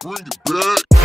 Bring it back.